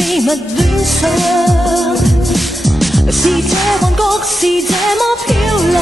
秘密恋上是这幻觉是这么漂亮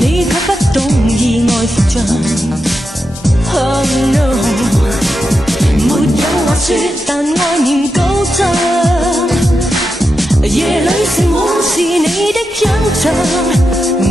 你却不懂意外附像 oh no 没有话说但爱念高涨夜里是满是你的印象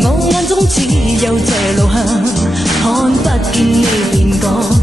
我眼中只有这路向看不见你便讲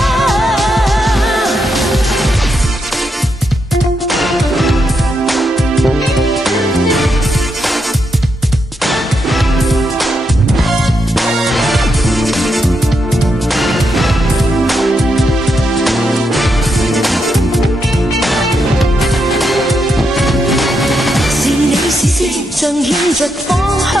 着方向。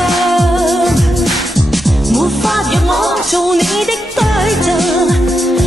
没法让我做你的对象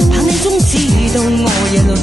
盼你终知道我夜里